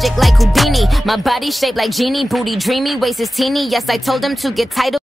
magic like Houdini. My body shaped like genie, booty dreamy, waist is teeny. Yes, I told him to get title.